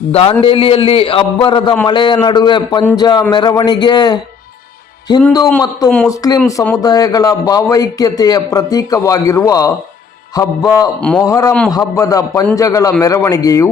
ದಾಂಡೇಲಿಯಲ್ಲಿ ಅಬ್ಬರದ ಮಳೆಯ ನಡುವೆ ಪಂಜ ಮೆರವಣಿಗೆ. ಹಿಂದೂ ಮತ್ತು ಮುಸ್ಲಿಂ ಸಮುದಾಯಗಳ ಭಾವೈಕ್ಯತೆಯ ಪ್ರತೀಕವಾಗಿರುವ ಹಬ್ಬ ಮೊಹರಂ ಹಬ್ಬದ ಪಂಜಗಳ ಮೆರವಣಿಗೆಯು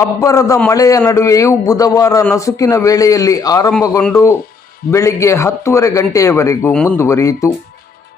ಅಬ್ಬರದ ಮಳೆಯ ನಡುವೆಯೂ ಬುಧವಾರ ನಸುಕಿನ ವೇಳೆಯಲ್ಲಿ ಆರಂಭಗೊಂಡು ಬೆಳಿಗ್ಗೆ ಹತ್ತುವರೆ ಗಂಟೆಯವರೆಗೂ ಮುಂದುವರಿಯಿತು.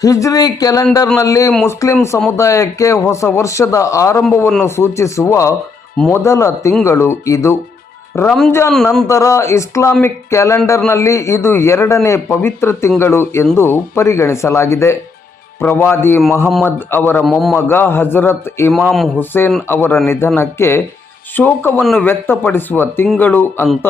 ಹಿಜ್ರಿ ಕ್ಯಾಲೆಂಡರ್ನಲ್ಲಿ ಮುಸ್ಲಿಂ ಸಮುದಾಯಕ್ಕೆ ಹೊಸ ವರ್ಷದ ಆರಂಭವನ್ನು ಸೂಚಿಸುವ ಮೊದಲ ತಿಂಗಳು ಇದು. ರಂಜಾನ್ ನಂತರ ಇಸ್ಲಾಮಿಕ್ ಕ್ಯಾಲೆಂಡರ್ನಲ್ಲಿ ಇದು ಎರಡನೇ ಪವಿತ್ರ ತಿಂಗಳು ಎಂದು ಪರಿಗಣಿಸಲಾಗಿದೆ. ಪ್ರವಾದಿ ಮಹಮ್ಮದ್ ಅವರ ಮೊಮ್ಮಗ ಹಜರತ್ ಇಮಾಮ್ ಹುಸೇನ್ ಅವರ ನಿಧನಕ್ಕೆ ಶೋಕವನ್ನು ವ್ಯಕ್ತಪಡಿಸುವ ತಿಂಗಳು ಅಂತ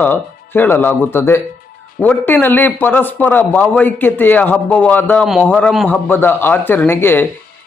ಹೇಳಲಾಗುತ್ತದೆ. ಒಟ್ಟಿನಲ್ಲಿ ಪರಸ್ಪರ ಭಾವೈಕ್ಯತೆಯ ಹಬ್ಬವಾದ ಮೊಹರಂ ಹಬ್ಬದ ಆಚರಣೆಗೆ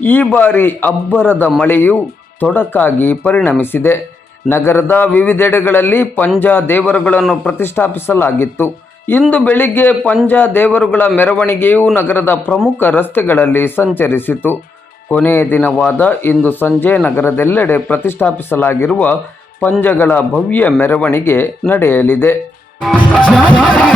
ಈ ಬಾರಿ ಅಬ್ಬರದ ಮಳೆಯು ತೊಡಕಾಗಿ ಪರಿಣಮಿಸಿದೆ. ನಗರದ ವಿವಿಧೆಡೆಗಳಲ್ಲಿ ಪಂಜಾ ದೇವರುಗಳನ್ನು ಪ್ರತಿಷ್ಠಾಪಿಸಲಾಗಿತ್ತು. ಇಂದು ಬೆಳಿಗ್ಗೆ ಪಂಜಾ ದೇವರುಗಳ ಮೆರವಣಿಗೆಯು ನಗರದ ಪ್ರಮುಖ ರಸ್ತೆಗಳಲ್ಲಿ ಸಂಚರಿಸಿತು. ಕೊನೆಯ ದಿನವಾದ ಇಂದು ಸಂಜೆ ನಗರದೆಲ್ಲೆಡೆ ಪ್ರತಿಷ್ಠಾಪಿಸಲಾಗಿರುವ ಪಂಜಗಳ ಭವ್ಯ ಮೆರವಣಿಗೆ ನಡೆಯಲಿದೆ.